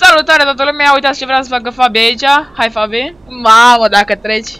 Salutare toată lumea, uitați ce vrea să facă Fabi aici. Hai Fabi. Mamă, dacă treci.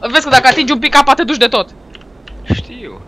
Vezi că dacă atingi un pic apa te duci de tot. Știu.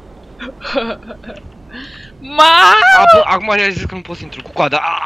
Ma! Apă, acum realizez că nu pot să intru cu coada. Ah!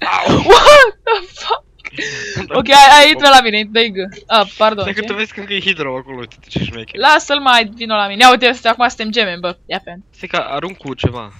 Au! What the fuck? Ok, hai, hai intră la mine, dă-i G. Ah, pardon. Stai că ce? tu vezi că încă e hidro acolo, uite ce șmecher. Lasă-l mai, vino la mine. Ia uite, ăsta, acum suntem gemeni, bă. Ia pe. Stai că arunc cu ceva.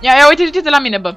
Ia, ia uite, uite la mine, bă.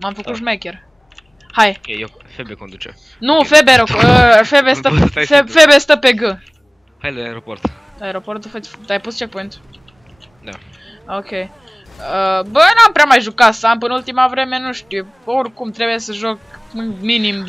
M-am făcut Da. șmecher. Hai. E, eu, Febe conduce. Nu, Ok. Febe, uh, Febe stă, Bă, stai să Fe- duc. Febe stă pe G. Hai la aeroport. Aeroportul, fă ai pus checkpoint? Da. Ok. Uh, bă, n-am prea mai jucat Samp în ultima vreme, nu știu. Oricum trebuie să joc minim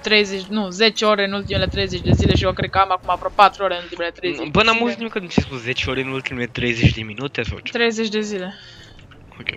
30, nu, 10 ore în ultimele 30 de zile și eu cred că am acum vreo 4 ore în ultimele 30 Bă, de n-am zile. auzit nimic când ți-ai spus 10 ore în ultimele 30 de minute sau ce? 30 de zile. Ok.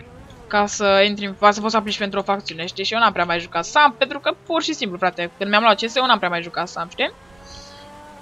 Ca să intri, ca să poți să aplici pentru o facțiune, știi? Și eu n-am prea mai jucat Samp, pentru că pur și simplu, frate, când mi-am luat CS, eu n-am prea mai jucat Samp, știi?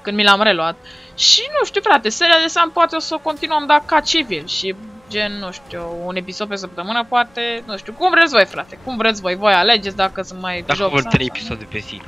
Când mi l-am reluat. Și nu știu, frate, seria de Samp poate o să o continuăm, dar ca civil și gen, nu știu, un episod pe săptămână, poate, nu știu, cum vreți voi, frate, cum vreți voi, voi alegeți dacă să mai Dacă joc vor Samp 3 sau nu. episoade pe zi.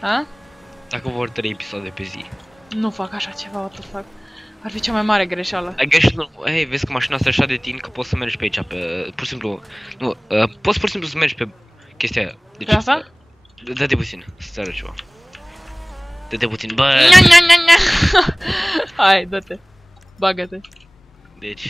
Ha? Dacă vor 3 episoade pe zi. Nu fac așa ceva, what the fuck. Ar fi cea mai mare greșeală. Ai greșit, nu, hei, vezi că mașina asta e așa de tin că poți să mergi pe aici, pe, pur și simplu, nu, uh, poți pur și simplu să mergi pe chestia aia. Deci, Pe asta? uh, Dă-te puțin, să arăt ceva. Dă-te puțin, bă, Nya, nya, nya, nya. Hai, dă-te. Bagă-te. deci,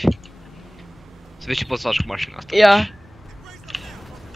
să vezi ce poți să faci cu mașina asta. Ia.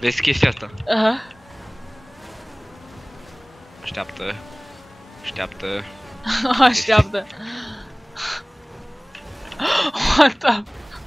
Vezi chestia asta, Aha. așteaptă, așteaptă, Așteaptă. What the...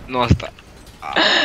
nu asta.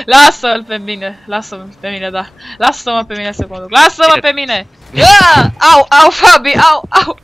Lasă-l pe mine, lasă-mă pe mine, da. Lasă-mă pe mine să conduc, lasă-mă pe mine! Ia! Au, au, Fabi, au, au!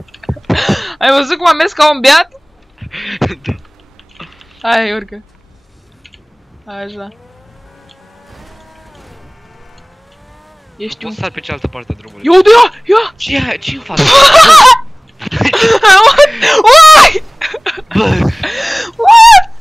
Ai văzut cum am mers ca un beat? da. Hai, urcă. Așa. Ești un... Poți să sar pe cealaltă parte a drumului. Ia uite, ia, ia! Ce e ce în față? What? Why? Bă, What?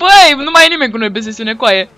Băi, nu mai e nimeni cu noi pe sesiune coaie.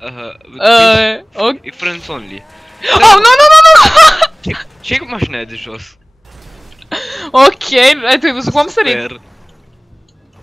uh, Uh, ok. e friends only. Oh, nu, nu, nu, nu! Ce, ce e cu mașina aia de jos? ok, ai tu ai văzut cum am sărit. Sper.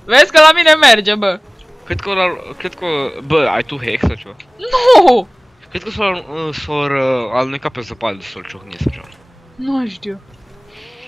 Vezi că la mine merge, bă. Cred că ăla, cred că, bă, ai tu hack sau ceva? Nu! Cred că s-au uh, s-au uh, alunecat pe zăpadă să-l ciocni sau ceva. Nu știu.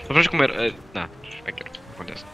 Vreau cum era, uh, da, șmecher, nu contează.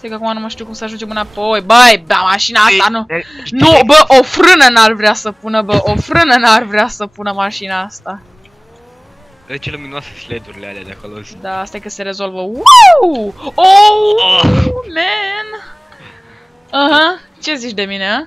Stai că acum nu mai știu cum să ajungem înapoi. Băi, da, mașina asta nu. Ei, Nu, bă, o frână n-ar vrea să pună, bă, o frână n-ar vrea să pună mașina asta. De ce luminoase sled-urile alea de acolo Da, asta e că se rezolvă. Wow! Oh, Oh. man! Aha, ce zici de mine, a?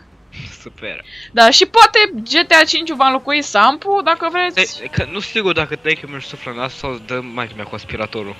Super. Da, și poate GTA 5 va înlocui Sampu, dacă vreți. Ei, că nu știu sigur dacă dai că mergi suflă în asta sau dă mai mea cu aspiratorul.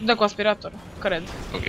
Dă cu aspirator, cred. Ok.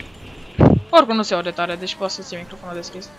Oricum nu se aude tare, deci poți să ții microfonul deschis.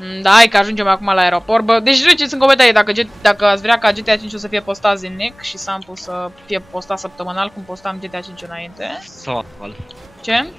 Mm, Da, hai că ajungem acum la aeroport, bă. Deci ziceți în comentarii dacă, G- dacă ați vrea ca GTA 5 să fie postat zilnic și Sampu să fie postat săptămânal, cum postam GTA 5 înainte. Sau anual. Ce?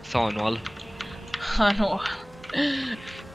Sau anual. Ha, nu.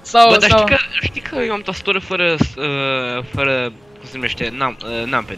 Sau, Bă, dar sau... știi că, știi că eu am tastatură fără, uh, fără, cum se numește, num, uh, numpad.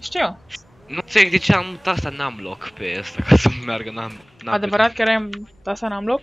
Știu. Nu înțeleg de ce am asta n-am loc pe asta ca să meargă n-am numpad. Adevărat că ai asta n-am loc?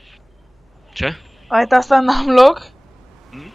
Ce? Ai asta n-am loc? Hmm?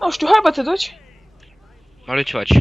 Nu știu, hai bă, te duci? Mario, ce faci?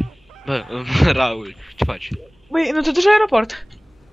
Bă, Raul, ce faci? Băi, nu te duci la aeroport?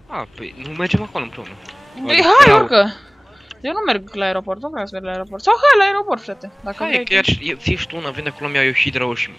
A, păi, nu mergem acolo împreună. Băi, Adică, hai, Raul. urcă! Eu nu merg la aeroport, nu vreau să merg la aeroport. Sau hai la aeroport, frate. Dacă Hai, vrei că iar ți ești tu una, vine acolo, mi-au eu hidra și...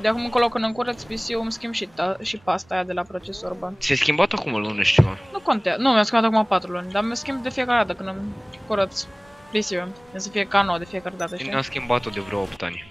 De acum încolo când îmi curăț PC-ul îmi schimb și, ta- și pasta aia de la procesor, bă. Ți-ai schimbat acum o lună și ceva. Nu contează. Nu, mi-am schimbat acum 4 luni, dar mi-am schimb de fiecare dată când îmi curăț PC-ul. E să fie ca nou de fiecare dată, Eu știi? ne-am schimbat-o de vreo 8 ani.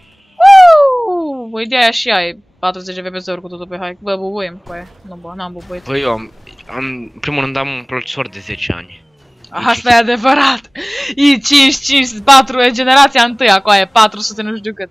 Uuu, Băi, de aia și ai 40 de FPS-uri cu totul pe high. Bă, bubuim cu aia. Nu, bă, n-am bubuit. Băi, eu am, am, în primul rând am un procesor de 10 ani. Asta e adevărat. i5, 5, 4, e generația întâia cu aia, 400 nu știu cât.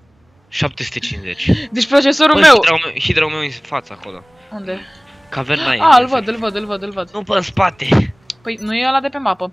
750. Deci procesorul Bă, meu... Hidra-ul meu, hidra-ul meu e în fața acolo. Unde? Caverna e. A, îl văd, îl văd, îl văd, îl văd. Nu pe în spate. Păi nu e ăla de pe mapă.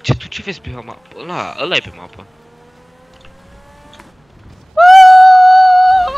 Ce, tu ce vezi pe mapă? Ăla, ăla e pe mapă.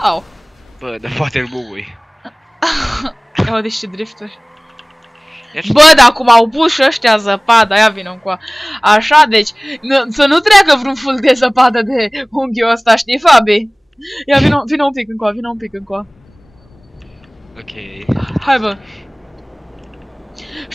Au. Bă, dar poate îl bubui. Ia uite și drifturi. Ia și- Bă, dar acum au pus și ăștia zăpadă, aia vină încoa. Așa, deci, n- să nu treacă vreun ful de zăpadă de unghiul ăsta, știi, Fabi? Ia, vină, vină un pic încoa, vină un pic încoa. Ok. Hai, bă.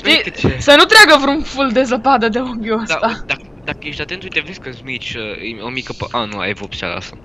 Uite Știi, ce- să nu treacă vreun ful de zăpadă de unghiul Da, ăsta. uite, dacă, dacă ești atent, uite, vezi că sunt mici, uh, o mică pe... A, nu, ai vopsea la asta.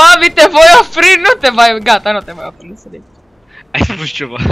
Fabi, te voi opri, nu te mai... Gata, nu te mai opri, să zic. Ai spus ceva?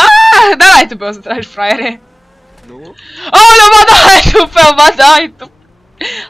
Ah, da, hai tu pe o să tragi, fraiere. Nu? Aoleu, mă dai tu pe mă dai tu.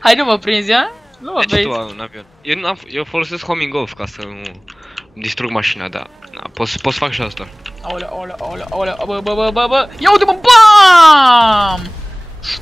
Hai, nu mă prinzi, a? Nu mă De ce tu prinzi. ai un avion? Eu, n-am, eu folosesc homing off ca să nu îmi distrug mașina, da. Na, pot, să- pot să fac și asta. Aoleu, aoleu, aoleu, aoleu, bă, bă, bă, bă, bă. Ia uite, mă, BAM!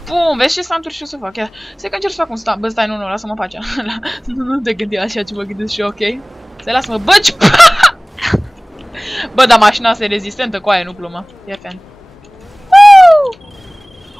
Bum, vezi ce stunturi și o să fac. Ia, stai că încerc să fac un stunt. Bă, stai, nu, nu, lasă-mă în pace. nu, nu te gândi așa ce mă gândesc și eu, ok? Stai, lasă-mă, bă, ce... Bă, dar mașina asta e rezistentă cu aia, nu plumă. Ia fan.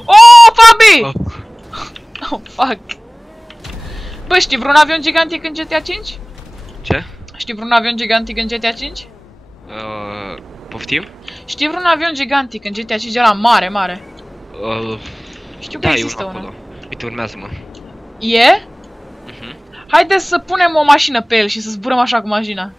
Oh, Fabi! Oh. Oh, fuck. Bă, știi vreun avion gigantic în GTA 5? Ce? Știi vreun avion gigantic în GTA 5? Uh, poftim? Știi vreun avion gigantic în GTA 5 ăla mare, mare? Uh, Știu că da, e există unul unul. acolo. Uite, urmează-mă. E? Mhm. Haideți să punem o mașină pe el și să zburăm așa cu mașina.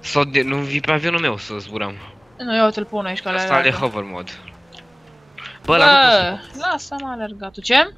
Sau de, nu vii pe avionul meu să zburăm. Nu, eu te-l pun aici ca la Asta are alergă. hover mod. Bă, ăla nu poți să Bă, lasă-mă alergat. Tu ce?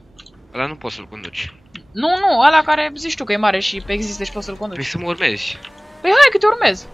ăla nu poți să-l conduci. Nu, nu, ăla care zici tu că e mare și există și poți să-l Păi conduci. să mă urmezi. Păi hai că te urmez.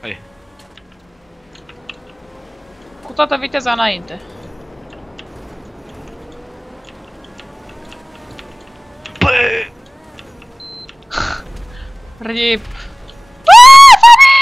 Hai. Cu toată viteza înainte. Bă! Rip. Aaaa, Fabi!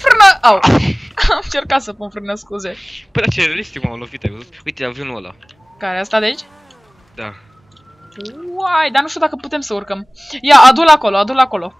Frână! Au. Am încercat să pun frână, scuze. Păi la ce realistic m-am lovit, ai văzut? Uite avionul ăla. Care, asta de aici? Da. Uai, dar nu știu dacă putem să urcăm. Ia, adu-l acolo, adu-l acolo.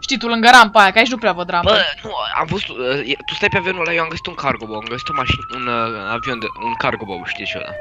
Știi, tu lângă rampa aia, că aici nu prea văd rampa. Bă, nu, am văzut, uh, e- tu stai pe avionul ăla, eu am găsit un cargo bob, am găsit o mașină, un uh, avion de, un cargo bob, știi ce ăla.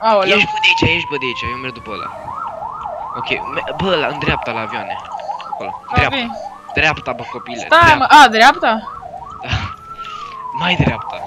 Aoleu. Ești bă de aici, ești bă de aici, eu merg după ăla. Ok, me- bă, la, în dreapta la avioane. Acolo, dreapta, Fabi, dreapta, bă, copile, Stai, dreapta, mă, a, dreapta? mai dreapta.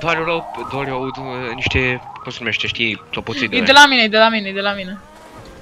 Doar eu, doar eu aud uh, niște, cum se numește, știi, clopoței de E la de la mine, e de la mine, e de la mine.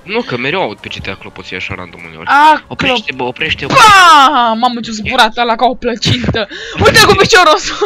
Nu, că mereu aud pe GTA clopoții așa random uneori. A, clop. Oprește, bă, oprește, bă. Pam! Mamă, ce zburat ăla ca o plăcintă. Uite cu piciorul sus.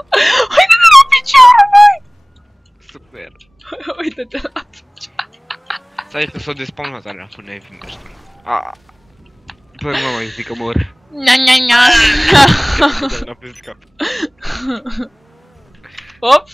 Uite-te la piciorul, băi! Super. Uite-te la... Stai că s-a despawnat alea până ai filmat asta. A. Bă, nu mai zic că mor. Nya, nya, nya. N-am pe cap. Hop.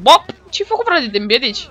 Bop! Ce-ai făcut, frate, te împiedici?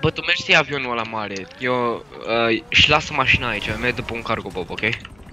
Bă, tu mergi să iei avionul ăla mare. Eu, uh, și lasă mașina aici, merg după un cargo bob, ok?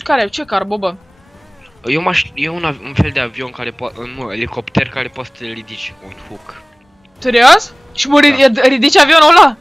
Care? Ce carbo, bă? E, o maș- e un, av- un fel de avion care poate, nu, elicopter care poate să te ridici cu un hook. Serios? Și mă rid- ridici avionul ăla?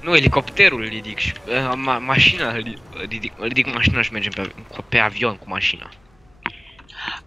Nu, elicopterul îl ridic și uh, ma- mașina, îl ri- ridic, ridic mașina și mergem pe, cu- pe avion cu mașina.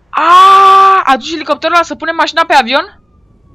Aaaa, aduci elicopterul ăla să punem mașina pe avion?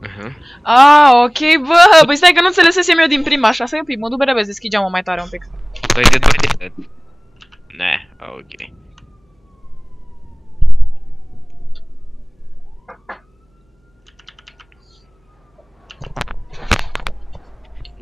Uh-huh. Ah, ok, bă, păi stai că nu înțelesesem eu din prima, așa, stai un pic, mă duc pe repede, deschid geamul mai tare un pic. Doi de doi de Ne, ok.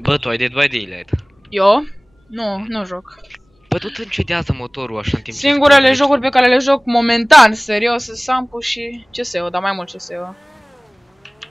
Bă, tu ai Dead by Daylight. Eu? Nu, nu joc. Bă, tot încetează motorul așa în timp ce Singurele spui, jocuri pe care le joc momentan, serios, sunt Sampu și CSO, dar mai mult CSO.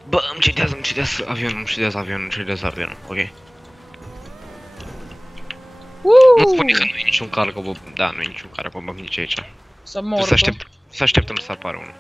Bă, îmi cedează, îmi cedează avionul, îmi cedează avionul, îmi cedează avionul, ok. Nu spune că nu e niciun cargo bob, da, nu e niciun cargo bob nici aici. Să Tu mor să aștept, să așteptăm să apară unul.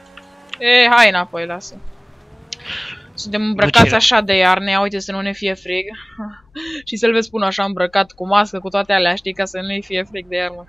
E, hai înapoi, lasă. Suntem îmbrăcați ce- așa de iarnă, ia uite să nu ne fie frig. și să-l vezi pun așa îmbrăcat cu mască, cu toate alea, știi, ca să nu-i fie frig de iarnă.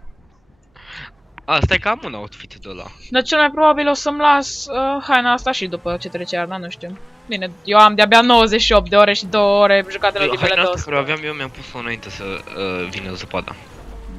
A, stai că am un outfit de ăla. Dar cel mai probabil o să-mi las uh, haina asta și după ce trece iarna, nu știu. Bine, eu am de-abia 98 de ore și 2 ore jucate la Eu, nivele haina 200. asta care o aveam eu mi-am pus-o înainte să uh, vină zăpada.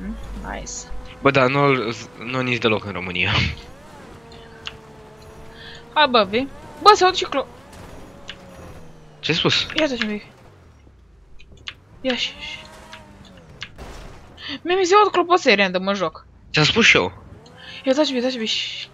Mm, Nice. Bă, da, nu, nu nici deloc în România. Hai bă, vii. Bă, se aud și clo... Ce-ai spus? Ia să un pic. Ia și... Mie mi se aud clopoței random în joc. Ți-am spus și eu. Ia taci bine, taci bine. și-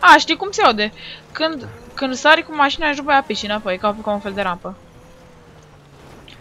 A, știi cum se aude? Când, când sari cu mașina și după aia piși înapoi, ca, ca un fel de rampă.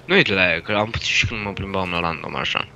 Nu uite la aia, că am putut și când mă plimbam la random așa.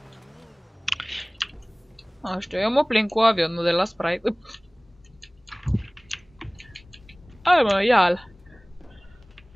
Nu știu, eu mă plin cu avionul de la Sprite. Up. Hai mă, ia-l.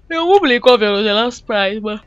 Eu mă plin cu avionul de la Sprite, bă.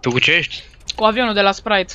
Tu cu ce ești? Cu avionul de la Sprite.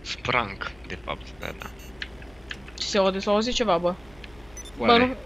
Sprank, de fapt, da, da. Ce se aude? S-a auzit ceva, bă. Bă, Oare?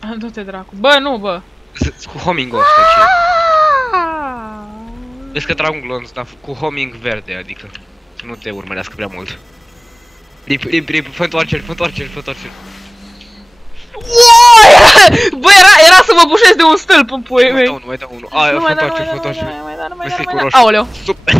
nu... Du-te dracu. Bă, nu, bă. Z- Cu homing ăsta ce? Vezi că trag un glonț, dar cu homing verde, adică să nu te urmărească prea mult. Rip, rip, rip, fă întoarceri, fă întoarceri, fă întoarceri. Uai! Bă, era, era să mă bușesc de un stâlp în puii Mai mei. dau unul, mai dau unul. Aia, Nu fă mai da, nu întoarceri, mai fă da, nu întoarceri. mai da, nu mai da, Vezi nu că mai e da. cu roșu. Aoleu. Super.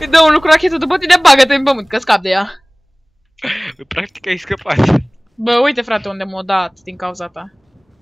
Îi dă unul cu rachetă după tine, bagă-te în pământ, că scap de ea. Practic ai scăpat. Bă, uite frate unde m-a dat din cauza ta.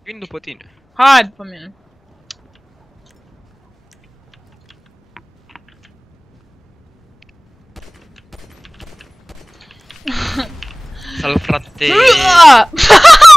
Vin după tine. Hai după mine. Salut, frate.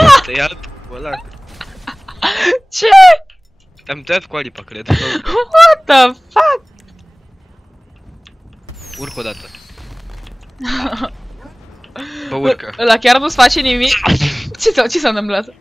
Ah! Tăiat cu ăla. Ce? Te-am tăiat cu alipa, cred. What the fuck? Urc o dată. Bă, urcă. Ăla chiar nu-ți face nimic? Ce s-a, ce s-a întâmplat?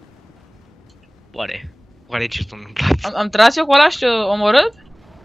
Oare? Oare ce s-a întâmplat? Am, am tras eu cu ăla și te omorât?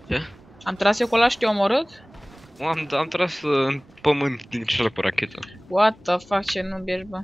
Ce? Am tras eu cu ăla și te omorât? Am, am tras uh, în pământ din celălalt cu rachetă. What the fuck, ce nu biești, bă.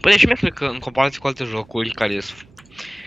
Bă, deci mi cred că în comparație cu alte jocuri care sunt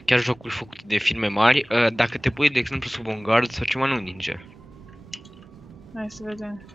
chiar jocuri făcute de firme mari, uh, dacă te pui, de exemplu, sub un gard sau ceva, nu ninge. Hai să vedem.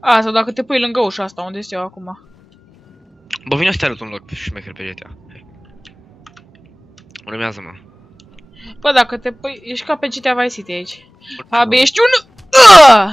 A, sau dacă te pui lângă ușa asta, unde sunt eu acum? Bă, vine să te arăt un loc șmecher pe GTA. Hai. Urmează-mă. Bă, dacă te pui, ești ca pe GTA Vice City aici. Abi, ești un... Ah!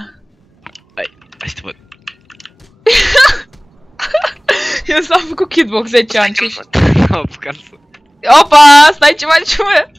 Hai, hai să te văd. Eu s-am făcut kitbox 10 ani. ce Am apucat să... Opa, stai ceva ciume.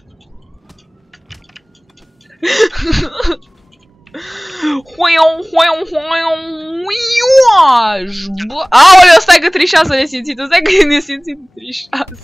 Huion, huion, huion, huioaj. Bă, aoleu, stai că trișează nesimțitul, stai că e nesimțitul trișează.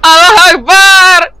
Allah Akbar!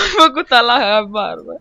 Am făcut Allah Akbar, bă.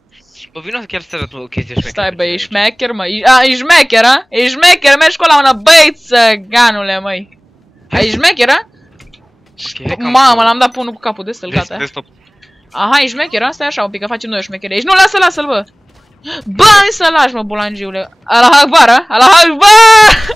Bă, vină chiar să te arăt o chestie șmecheră. Stai, pe bă, ce ești ai aici. șmecher, mă. E- A, ești șmecher, a? Ești șmecher, mergi cu ăla mână, băi, țăganule, măi. A, ești șmecher, a? Ok, hai că am- Mamă, l-am dat punul cu capul de stâl, Des- gata. desktop. Aha, ești șmecher, asta e așa un pic, că facem noi o șmecherie aici. Nu, lasă, lasă-l, bă! Bă, hai să lași, mă, bulangiule. Allah Akbar, a? Allah Akbar!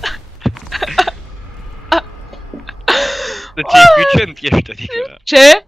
Dar ce eficient ești, adică... Ce?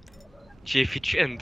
Ce eficient.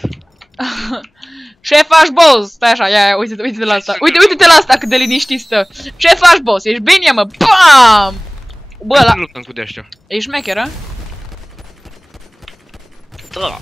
Ce faci, boss? Stai așa, ia, ia, uite-te, uite-te la asta. Uite, uite-te la asta cât de liniștit stă. Ce faci, boss? Ești bine, mă? Bam! Bă, la... Nu luptăm cu de-aștia. Ești șmecher, a? Da.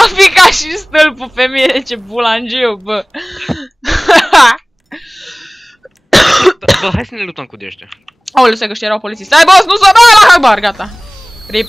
A picat și stâlpul pe mine, ce bulangiu, bă. Da, Bă, hai să ne luptăm cu de-aștia. Aoleu, stai că știi, erau polițiști. Stai, boss, nu s-o da la Akbar, gata. Rip.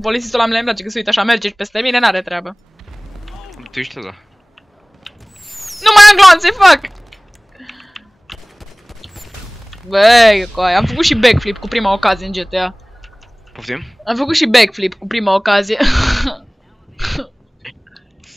Polițistul la mine îmi place că se uită așa, merge peste mine, n-are treabă. Tu ești da. Nu mai am glonțe, fuck! Băi, coi, am făcut și backflip cu prima ocazie în GTA. Poftim? Am făcut și backflip cu prima ocazie.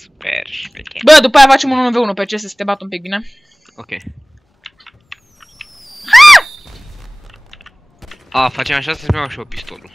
Super șmecher. Bă, după aia facem un 1v1 pe ce să te bat un pic bine. Ok. A, facem așa să-ți iau și eu pistolul.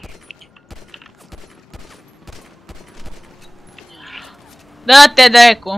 Dă-te dracu.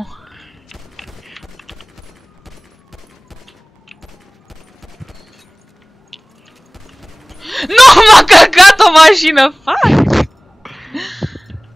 Nu m-a căcat o mașină, fuck!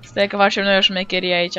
Stai că facem noi o șmecherie aici.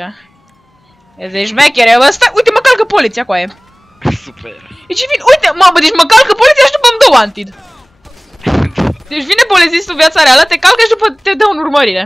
Vezi, e șmecherie, bă, stai, uite, mă calcă poliția cu aia. Super. Deci vine, uite, mamă, deci mă calcă poliția și după îmi dă antid. Deci vine polițistul în viața reală, te calcă și după te dă în urmărire.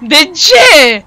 De ce?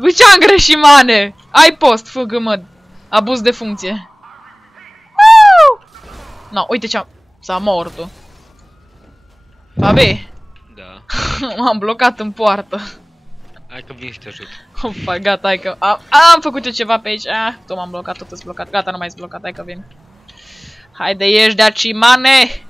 Cu ce am greșit, mane? Ai post, făgă mă. Abuz de funcție. Woo! No, uite ce-am... S-a mortul. Fabi, Da. m-am blocat în poartă. Hai că vin și te ajut. Opa, gata, hai că... Am, am făcut eu ceva pe aici. Ah, tot m-am blocat, tot îți blocat. Gata, nu mai ești blocat, hai că vin. Haide, ieși de aici, mane!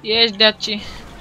Ieși de aici.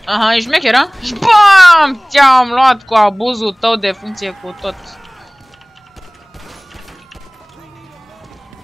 Aha, ești șmecher, a? Și BAM! Te-am luat cu abuzul tău de funcție cu tot.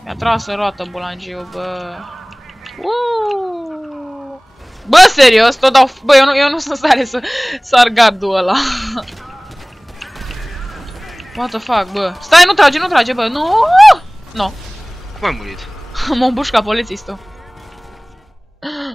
Mi-a tras în roată bulangiu, bă. Uuu. Bă, serios, tot dau... Bă, eu nu, eu nu sunt stare să sar gardul ăla. What the fuck, bă. Stai, nu trage, nu trage, bă. Nu! No. Cum ai murit? M-a îmbușcat polițistul.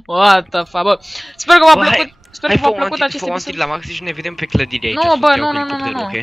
What the fuck, bă. Sper că v-a Bă, hai- plăcut... Sper Hai că fă v-a un plăcut anti- acest fă un episod. anti la maxi și ne vedem pe clădire aici. Nu, să bă, iau nu, cu nu, nu, nu, elicopterul, nu. ok?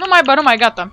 Nu mai, bă, nu mai, gata.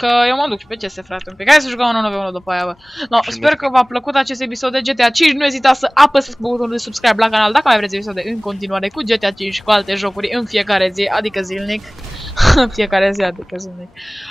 Că eu mă duc și pe CS, frate, un pic. Hai să jucăm 1 1 după aia, bă. No, Și sper că v-a plăcut acest episod de GTA 5. Nu ezitați să apăsați butonul de subscribe la canal dacă mai vreți episoade în continuare cu GTA 5 și cu alte jocuri în fiecare zi, adică zilnic. în fiecare zi, adică zilnic.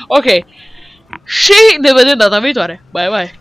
Ok. Și ne vedem data viitoare. Bye, bye.